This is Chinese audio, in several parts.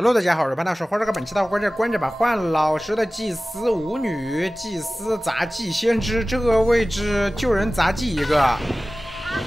Hello，大家好，我是潘大叔。换这个本期大关键关着吧换老师的祭司、舞女、祭司、杂技、先知这个位置救人杂技一个，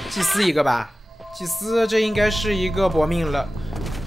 祭司一个吧。祭司这应该是一个搏命了。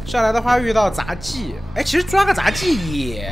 上来的话遇到杂技，哎，其实抓个杂技也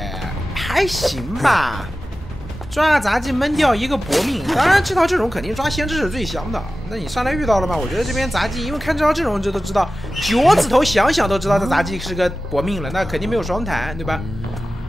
还行吧。抓杂技闷掉一个搏命，当然这套阵容肯定抓先知是最香的。那你上来遇到了吗？我觉得这边杂技，因为看这套阵容就都知道，脚趾头想想都知道这杂技是个搏命了，那肯定没有双弹，对吧？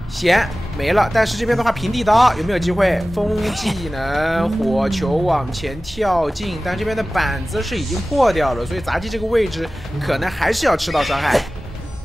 弦没了，但是这边的话平地刀有没有机会？风技能火球往前跳进，但这边的板子是已经破掉了，所以杂技这个位置可能还是要吃到伤害。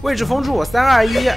位置封住，我三二一，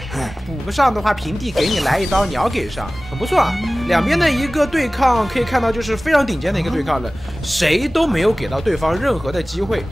补不上的话，平地给你来一刀，鸟给上，很不错啊。两边的一个对抗可以看到，就是非常顶尖的一个对抗了，谁都没有给到对方任何的机会。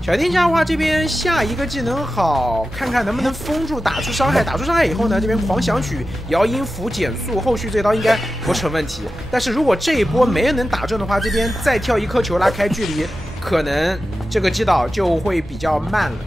小丁家的话，这边下一个技能好，看看能不能封住，打出伤害。打出伤害以后呢，这边狂想曲摇音符减速，后续这刀应该不成问题。但是如果这一波没人能打中的话，这边再跳一颗球拉开距离，可能这个击倒就会比较慢了。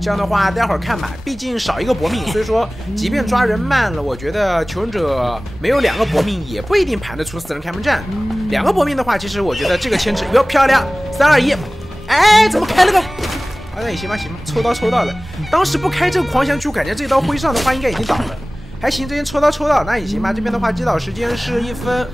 这样的话，待会儿看吧。毕竟少一个搏命，所以说即便抓人慢了，我觉得求生者没有两个搏命也不一定盘得出四人开门战。两个搏命的话，其实我觉得这个牵制哟漂亮。三二一，哎，怎么开了个？啊，那也行吧，行吧，抽刀抽到了。当时不开这个狂想曲，感觉这刀挥上的话应该已经倒了。还行，这边抽刀抽到，那也行吧。这边的话击倒时间是一分。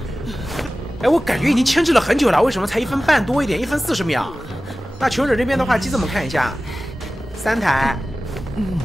哎，我感觉已经牵制了很久了，为什么才一分半多一点？一分四十秒。那求生者这边的话，机子我们看一下。三台，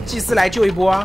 祭司来救一波。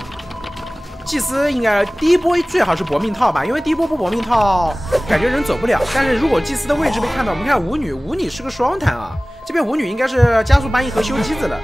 祭司应该第一波最好是搏命套吧，因为第一波不搏命套，感觉人走不了。但是如果祭司的位置被看到，我们看舞女，舞女是个双弹啊。这边舞女应该是加速八音盒修机子了，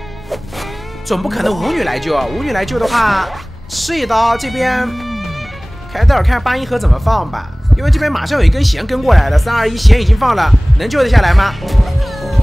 总不可能舞女来救。舞女来救的话，吃一刀。这边凯德尔看八音盒怎么放吧，因为这边马上有一根弦跟过来了。三二一，弦已经放了，能救得下来吗？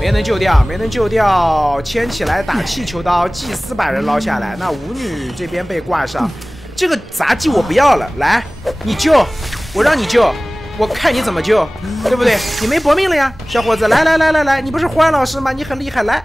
没能救掉，没能救掉，牵起来打气球刀，祭司把人捞下来。那舞女这边被挂上，这个杂技我不要了，来，你救，我让你救，我看你怎么救，对不对？你没搏命了呀，小伙子，来来来来来，你不是欢老师吗？你很厉害，来，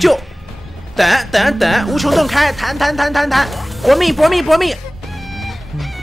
救，等等等，无穷洞开，弹弹弹弹弹，搏命搏命搏命，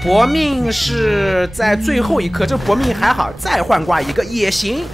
搏命是在最后一刻，这搏命还好，再换挂一个也行。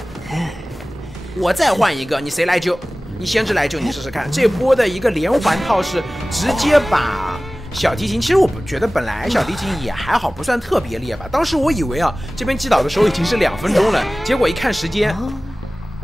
我再换一个，你谁来救？你先知来救，你试试看。这波的一个连环套是直接把小提琴。其实我不觉得，本来小提琴也还好，不算特别烈吧。当时我以为啊，这边击倒的时候已经是两分钟了，结果一看时间，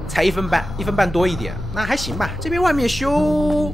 才一分半，一分半多一点，那还行吧。这边外面修，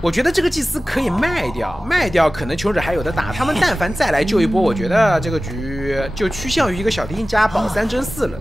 我觉得这个祭司可以卖掉，卖掉可能求者还有的打。他们但凡再来救一波，我觉得这个局就趋向于一个小提琴加保三争四了。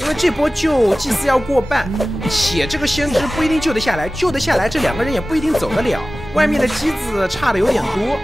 因为这波救祭司要过半，且这个先知不一定救得下来，救得下来这两个人也不一定走得了。外面的机子差的有点多，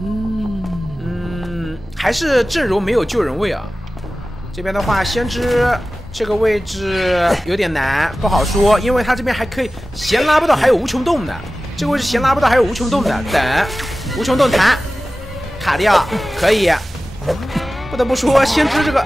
嗯嗯，还是阵容没有救人位啊。这边的话，先知这个位置有点难，不好说，因为他这边还可以弦拉不到，还有无穷洞的。这个位置弦拉不到，还有无穷洞的，等无穷洞弹卡掉可以。不得不说，先知这个，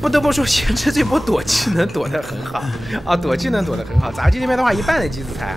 不得不说，先知这波躲技能躲得很好啊，躲技能躲得很好。杂技这边的话，一半的机子才。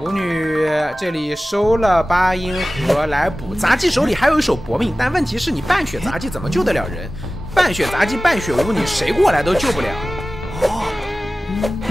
舞女这里收了八音盒来补，杂技手里还有一手搏命，但问题是你半血杂技怎么救得了人？半血杂技，半血舞女，谁过来都救不了，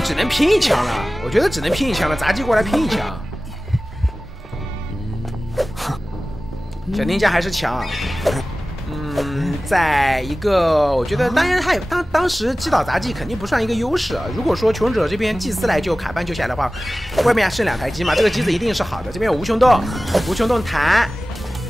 只能拼一枪了。我觉得只能拼一枪了，杂技过来拼一枪。小丁家还是强，嗯，在一个我觉得，当然他也当当时击倒杂技肯定不算一个优势啊。如果说求生者这边祭司来救卡班救下来的话，外面还剩两台机嘛，这个机子一定是好的。这边有无穷洞，无穷洞弹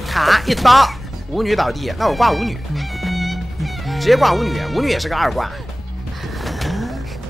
卡一刀，舞女倒地，那我挂舞女，直接挂舞女，舞女也是个二挂。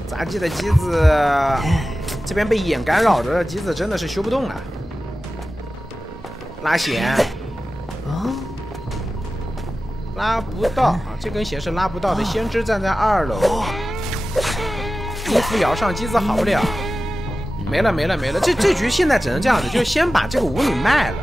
杂技的机子这边被眼干扰着，机子真的是修不动了，拉弦。拉不到啊！这根弦是拉不到的。先知站在二楼，音符摇上，机子好不了，没了没了没了。这这局现在只能这样子，就先把这个舞女卖了。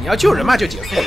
你要救人嘛，就结束了。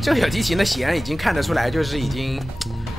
这个小提琴的弦已经看得出来，就是已经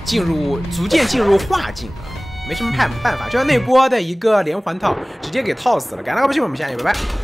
进入逐渐进入化境了，没什么办办法，就像那波的一个连环套直接给套死了。感谢各位朋友们，我们下期拜拜。